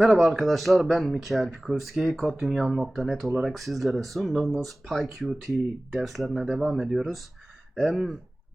Merhaba arkadaşlar ben Mikael Pikulski koddunyam.net olarak sizlere sunduğumuz PyQt derslerine devam ediyoruz.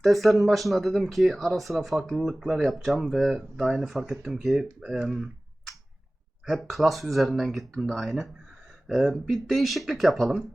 Derslerin başında dedim ki ara sıra farklılıklar yapacağım ve daha yeni fark ettim ki em, hep class üzerinden gittim daha yeni. E, bir değişiklik yapalım.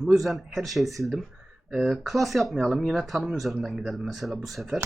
Bu yüzden her şeyi sildim. E, class yapmayalım yine tanım üzerinden gidelim mesela bu sefer.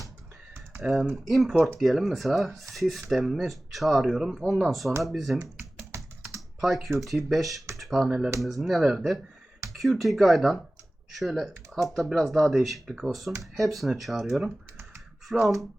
Ee, import diyelim mesela sistemi çağırıyorum. Ondan sonra bizim PyQt 5 kütüphanelerimiz nelerde? Qt Guy'dan şöyle hatta biraz daha değişiklik olsun. Hepsini çağırıyorum. From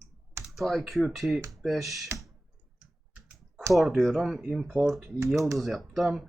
PyQt 5 core diyorum. Import yıldız yaptım.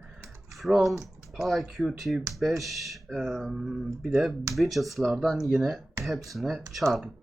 From PyQt 5 em, bir de widgets'lardan yine hepsini çağırdım.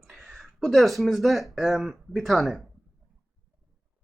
Bu dersimizde e, bir tane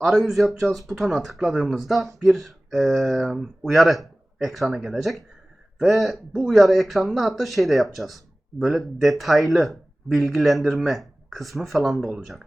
arayüz yapacağız. Butona tıkladığımızda bir e, uyarı ekranı gelecek. Ve bu uyarı ekranında hatta şey de yapacağız. Böyle detaylı bilgilendirme kısmı falan da olacak.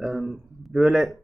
E, böyle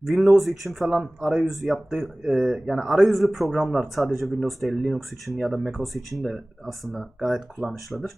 Windows için falan arayüz yaptı. E, yani arayüzlü programlar sadece Windows değil Linux için ya da macOS için de aslında gayet kullanışlıdır.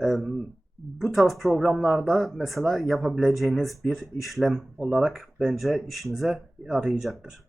E, bu tarz programlarda mesela yapabileceğiniz bir işlem olarak bence işinize yarayacaktır.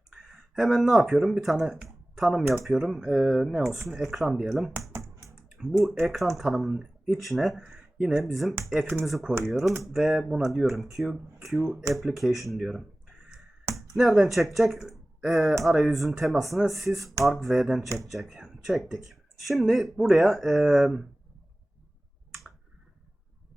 Hemen ne yapıyorum? Bir tane tanım yapıyorum. Ee, ne olsun? Ekran diyelim. Bu ekran tanımının içine yine bizim app'imizi koyuyorum ve buna diyorum Q, Q application diyorum. Nereden çekecek? Ee, arayüzün temasını siz argv'den çekecek. Çektik. Şimdi buraya eee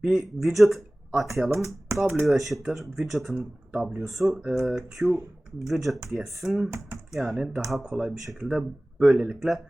bir widget atayalım. W eşittir widget'ın W'su e, Q widget diyesin. Yani daha kolay bir şekilde böylelikle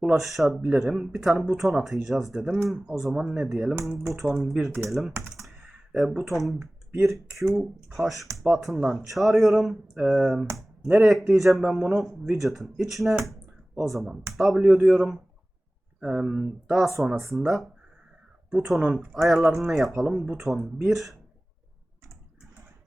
ulaşabilirim. Bir tane buton atayacağız dedim. O zaman ne diyelim? Buton 1 diyelim. E, buton 1 Q push button'dan çağırıyorum. E, nereye ekleyeceğim ben bunu? Widget'ın içine. O zaman W diyorum. E, daha sonrasında butonun ayarlarını yapalım. Buton 1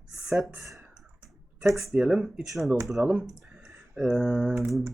set text diyelim. İçine dolduralım. Ee,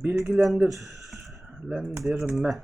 bilgilendirme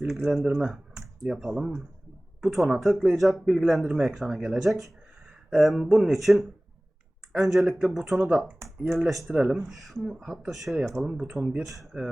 bilgilendirme yapalım. Butona tıklayacak. Bilgilendirme ekrana gelecek. Ee, bunun için öncelikle butonu da yerleştirelim. Şunu hatta şey yapalım. Buton 1 e,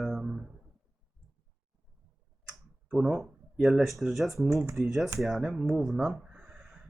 bunu yerleştireceğiz. Move diyeceğiz yani. Move'dan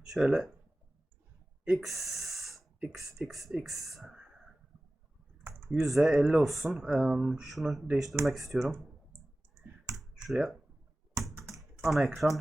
şöyle x x x x 100'e 50 olsun. Şunu değiştirmek istiyorum. Şuraya ana ekran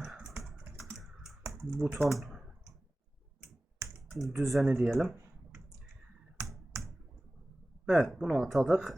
buton düzeni diyelim. Evet bunu atadık.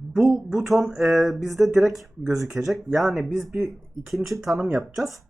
Bu buton e, bizde direkt gözükecek. Yani biz bir ikinci tanım yapacağız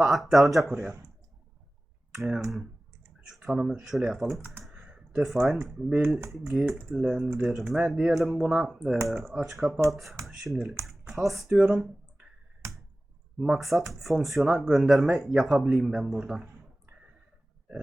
ve aktaracak oraya. Şu tanımı şöyle yapalım. Define bilgilendirme diyelim buna. E, aç kapat. Şimdilik pas diyorum. Maksat fonksiyona gönderme yapabileyim ben buradan. E,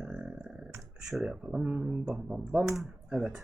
şöyle yapalım. Bam bam bam. Evet.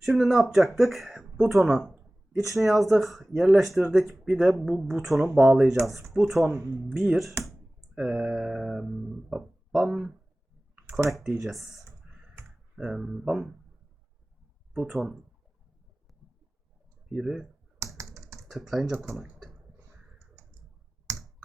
Şimdi ne yapacaktık? Butonu içine yazdık, yerleştirdik. Bir de bu butonu bağlayacağız. Buton 1 ee, bam connect diyeceğiz. Ee, bam buton 1'i tıklayınca connect.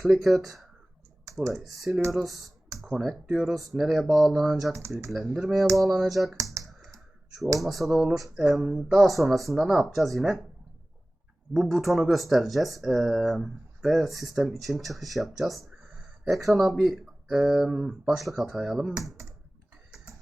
Click it. Burayı siliyoruz. Connect diyoruz. Nereye bağlanacak? Bilgilendirmeye bağlanacak. Şu olmasa da olur. Daha sonrasında ne yapacağız yine? Bu butonu göstereceğiz. Ve sistem için çıkış yapacağız. Ekrana bir başlık atayalım.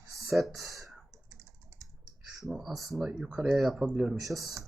Set şunu aslında yukarıya yapabilirmişiz.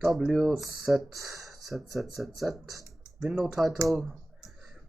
W set set set set set window title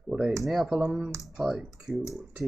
Burayı ne yapalım? PyQt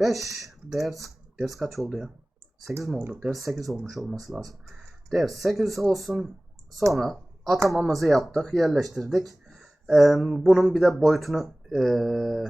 5 ders ders kaç oldu ya? 8 mi oldu? Ders 8 olmuş olması lazım. Ders 8 olsun. Sonra atamamızı yaptık, yerleştirdik. Ee, bunun bir de boyutunu ee,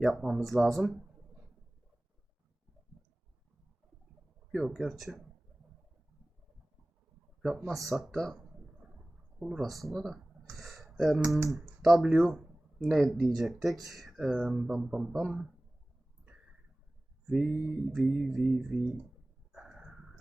yapmamız lazım. Yok gerçi. Yapmazsak da olur aslında da. W ne diyecektik? Bam bam bam. V V V V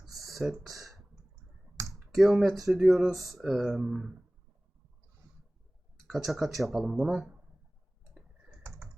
set geometri diyoruz. Em, kaça kaç yapalım bunu?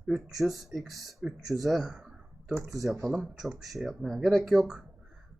300 x 300'e 400 yapalım. Çok bir şey yapmaya gerek yok.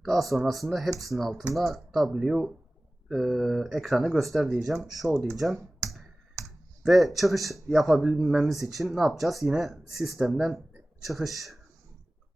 Daha sonrasında hepsinin altında W e, ekranı göster diyeceğim. Show diyeceğim. Ve çıkış yapabilmemiz için ne yapacağız? Yine sistemden çıkış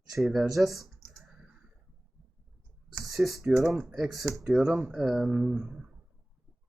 şey vereceğiz. Sys diyorum. Exit diyorum. Em,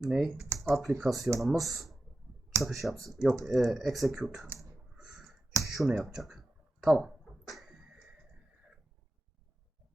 ne? Aplikasyonumuz çıkış yapsın. Yok. E, execute. Şunu yapacak. Tamam.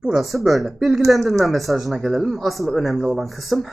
Burası böyle. Bilgilendirme mesajına gelelim. Asıl önemli olan kısım.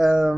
Ee,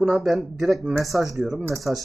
buna ben direkt mesaj diyorum. Mesaj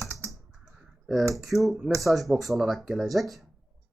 e, Q mesaj box olarak gelecek.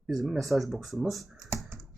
Bizim mesaj box'umuz.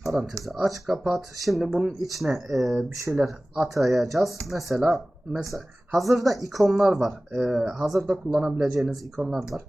Parantezi aç kapat. Şimdi bunun içine e, bir şeyler atayacağız. Mesela mesela hazırda ikonlar var. E, hazırda kullanabileceğiniz ikonlar var.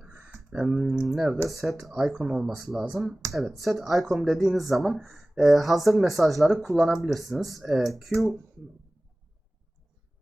Nerede set icon olması lazım. Evet set icon dediğiniz zaman e, hazır mesajları kullanabilirsiniz. E, Q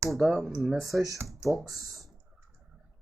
burada message box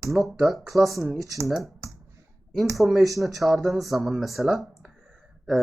nokta class'ın içinden information'ı çağırdığınız zaman mesela e,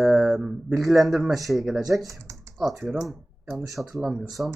bilgilendirme şeyi gelecek. Atıyorum yanlış hatırlamıyorsam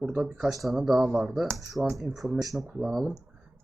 burada birkaç tane daha vardı. Şu an information'ı kullanalım.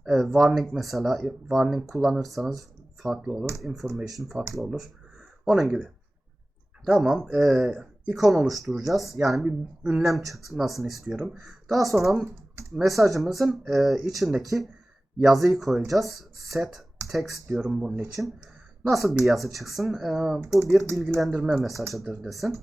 E, warning mesela warning kullanırsanız farklı olur. Information farklı olur. Onun gibi. Tamam. E, ikon oluşturacağız. Yani bir ünlem çıkmasını istiyorum. Daha sonra mesajımızın e, içindeki yazıyı koyacağız. Set text diyorum bunun için. Nasıl bir yazı çıksın? E, bu bir bilgilendirme mesajıdır desin.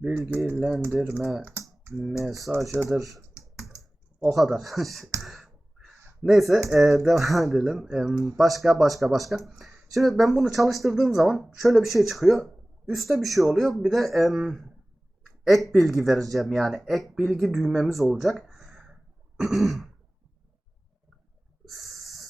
Bilgilendirme mesajıdır. O kadar. Neyse e, devam edelim. E, başka başka başka. Şimdi ben bunu çalıştırdığım zaman şöyle bir şey çıkıyor. Üste bir şey oluyor. Bir de em, ek bilgi vereceğim yani. Ek bilgi düğmemiz olacak.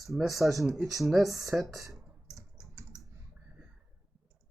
Mesajın içinde set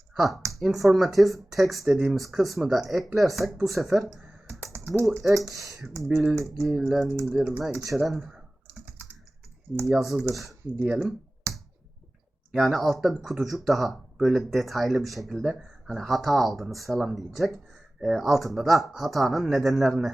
ha informative text dediğimiz kısmı da eklersek bu sefer bu ek bilgilendirme içeren yazıdır diyelim. Yani altta bir kutucuk daha böyle detaylı bir şekilde hani hata aldınız falan diyecek. E, altında da hatanın nedenlerini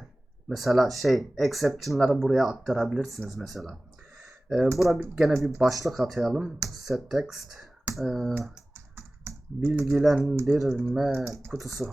mesela şey exception'ları buraya aktarabilirsiniz mesela. E, buna bir, gene bir başlık atayalım. Set text e, bilgilendirme kutusu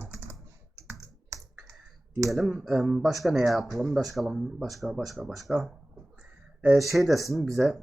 diyelim. E, başka ne yapalım? Başka başka başka başka. E, şey desin bize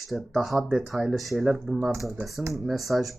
işte daha detaylı şeyler bunlardır desin. Mesaj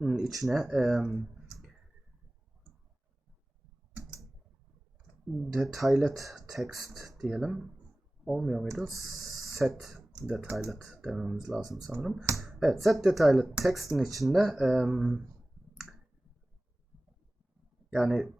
içine e, detailed text diyelim. Olmuyor muydu? Set detailed dememiz lazım sanırım. Evet set detailed text'in içinde e, yani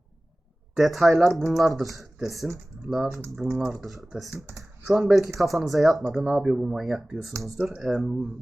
detaylar bunlardır desin. Lar bunlardır desin. Şu an belki kafanıza yatmadı. Ne yapıyor bu manyak diyorsunuzdur. E,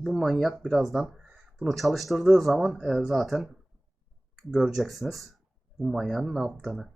bu manyak birazdan bunu çalıştırdığı zaman e, zaten göreceksiniz. Bu manyağın ne yaptığını.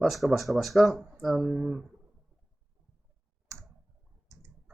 Başka başka başka. E,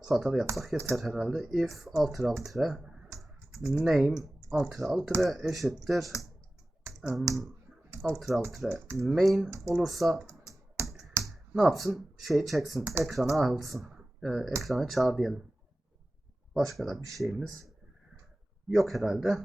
bu kadar yapsak yeter herhalde. If altıra altıra name altıra altıra eşittir um, altıra altıra main olursa ne yapsın? Şeyi çeksin. Ekrana alsın. Ee, ekrana çağır diyelim. Başka da bir şeyimiz yok herhalde.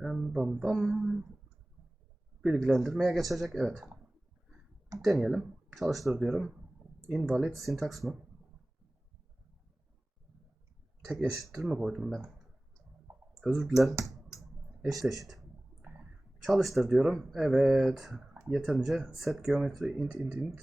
Bam bam bam. Bilgilendirmeye geçecek. Evet. Deneyelim. Çalıştır diyorum. Invalid syntax mı? tek eşittir mi koydum ben? Özür dilerim. Eşit eşit. Çalıştır diyorum. Evet. Yeterince set geometri int int int.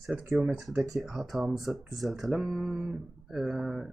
Set geometrideki hatamızı düzeltelim. Ee,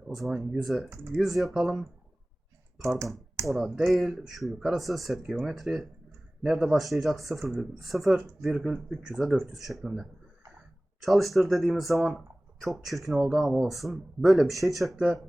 o zaman 100'e 100 yapalım. Pardon. Orada değil. Şu yukarısı set geometri. Nerede başlayacak? 0,0,300'e 400 şeklinde. Çalıştır dediğimiz zaman çok çirkin oldu ama olsun. Böyle bir şey çıktı.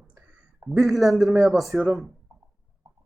Bilgilendirmeye basıyorum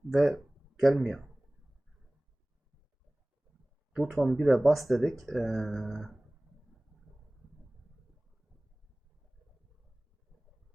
ve gelmiyor. Buton 1'e bas dedik. Ee,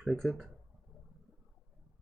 Bracket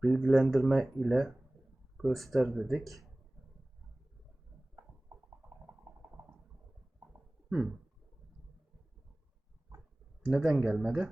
bilgilendirme ile göster dedik. Hmm. Neden gelmedi?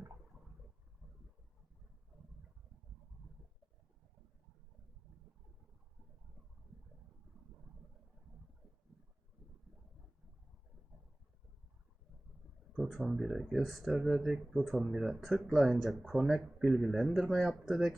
Buton 1'e göster dedik. Buton 1'e tıklayınca connect bilgilendirme yap dedik.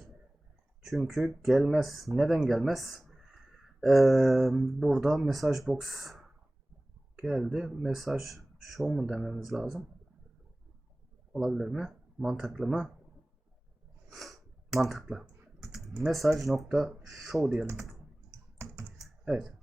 Çünkü gelmez. Neden gelmez? Ee, burada mesaj box geldi. Mesaj show mu dememiz lazım? Olabilir mi? Mantıklı mı? Mantıklı. Mesaj nokta show diyelim. Evet.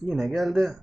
Yine geldi.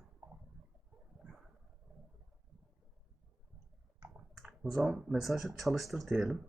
O zaman mesajı çalıştır diyelim.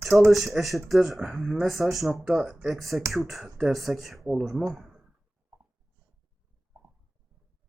Çalış eşittir mesaj nokta execute dersek olur mu?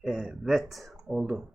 Evet oldu.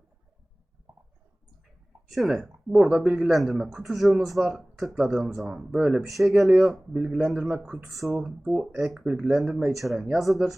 Şimdi burada bilgilendirme kutucuğumuz var. Tıkladığım zaman böyle bir şey geliyor. Bilgilendirme kutusu bu ek bilgilendirme içeren yazıdır.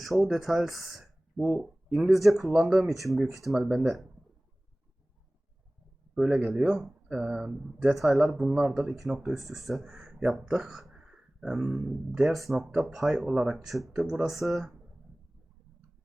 Show details bu İngilizce kullandığım için büyük ihtimal bende böyle geliyor. Ee, detaylar bunlardır. İki nokta üst üste yaptık. Ee, ders nokta pay olarak çıktı burası.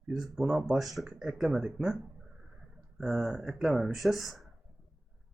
Biz buna başlık eklemedik mi? Ee, eklememişiz.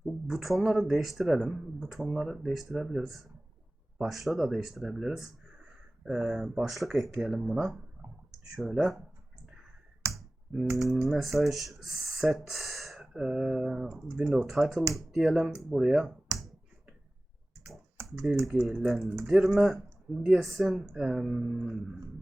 Bu butonları değiştirelim. Butonları değiştirebiliriz. Başlığı da değiştirebiliriz. Ee, başlık ekleyelim buna. Şöyle. Mesaj set e, window title diyelim buraya. Bilgilendirme diyesin.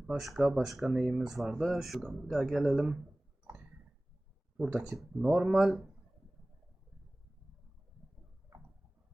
Başka başka neyimiz vardı? Şuradan bir daha gelelim. Buradaki normal.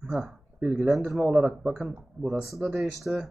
Ha bilgilendirme olarak bakın burası da değişti.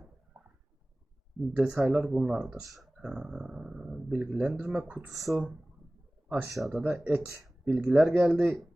Detaylar bunlardır. Bilgilendirme kutusu. Aşağıda da ek bilgiler geldi.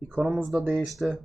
İkonumuz da değişti.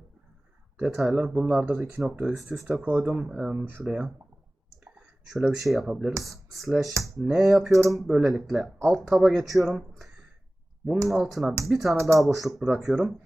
Detaylar bunlardır. İki nokta üst üste koydum. Şuraya. Şöyle bir şey yapabiliriz. Slash ne yapıyorum? Böylelikle alt taba geçiyorum. Bunun altına bir tane daha boşluk bırakıyorum.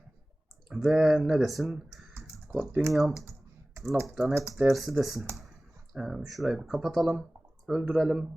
Ve ne desin? Koddunyam.net dersi desin. Şurayı bir kapatalım. Öldürelim.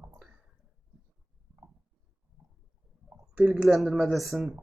Bilgilendirme desin.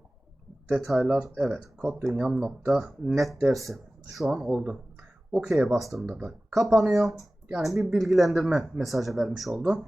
Detaylar evet koddunyam.net dersi. Şu an oldu. OK'ye bastığımda da kapanıyor. Yani bir bilgilendirme mesajı vermiş oldu.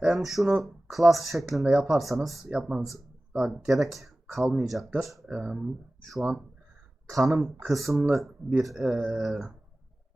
Hem şunu class şeklinde yaparsanız yapmanız gerek kalmayacaktır. Şu an tanım kısımlı bir e,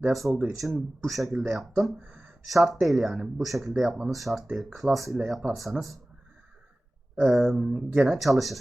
ders olduğu için bu şekilde yaptım. Şart değil yani. Bu şekilde yapmanız şart değil. Class ile yaparsanız e, gene çalışır.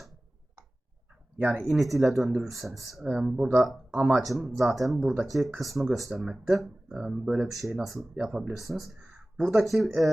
Yani init ile döndürürseniz. E, Burada amacım zaten buradaki kısmı göstermekti. E, Böyle bir şeyi nasıl yapabilirsiniz? Buradaki e,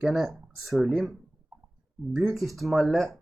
gene söyleyeyim. Büyük ihtimalle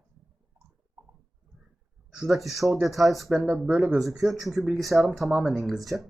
şuradaki show details bende böyle gözüküyor. Çünkü bilgisayarım tamamen İngilizce.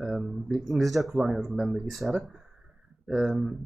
E, İngilizce kullanıyorum ben bilgisayarı. E,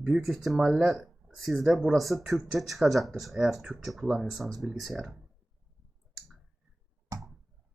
Büyük ihtimalle sizde burası Türkçe çıkacaktır. Eğer Türkçe kullanıyorsanız bilgisayarı.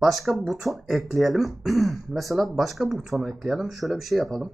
Başka buton ekleyelim. Mesela başka buton ekleyelim. Şöyle bir şey yapalım.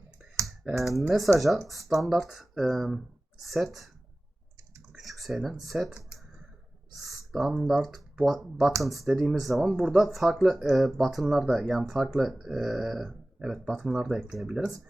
E, mesaja standart e, set küçük s'den set standart bu- buttons dediğimiz zaman burada farklı e, buttonlar da yani farklı e, evet buttonlar da ekleyebiliriz.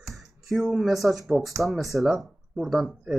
Q message box'tan mesela buradan e,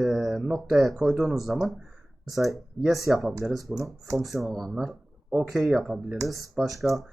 noktaya koyduğunuz zaman mesela yes yapabiliriz bunu fonksiyon olanlar. OK yapabiliriz. Başka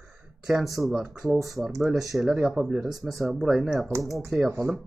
cancel var, close var. Böyle şeyler yapabiliriz. Mesela burayı ne yapalım? OK yapalım.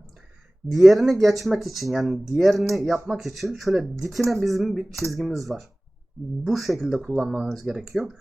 Diğerini geçmek için yani diğerini yapmak için şöyle dikine bizim bir çizgimiz var. Bu şekilde kullanmanız gerekiyor.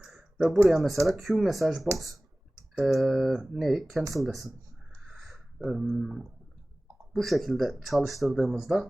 Ve buraya mesela Q message box e, ne? Cancel desin. E, bu şekilde çalıştırdığımızda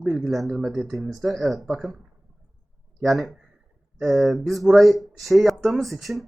bilgilendirme dediğimizde evet bakın yani e, biz burayı şey yaptığımız için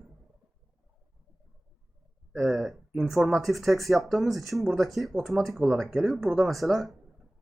e, informatif text yaptığımız için buradaki otomatik olarak geliyor. Burada mesela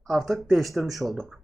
artık değiştirmiş olduk.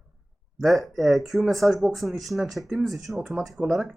Ve e, Q mesaj box'un içinden çektiğimiz için otomatik olarak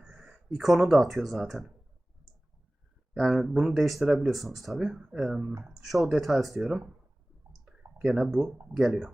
ikonu dağıtıyor zaten. Yani bunu değiştirebiliyorsunuz tabi. E, show details diyorum. Gene bu geliyor.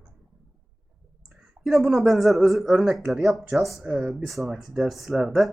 Yine buna benzer örnekler yapacağız e, bir sonraki derslerde.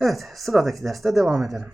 Evet sıradaki derste devam edelim.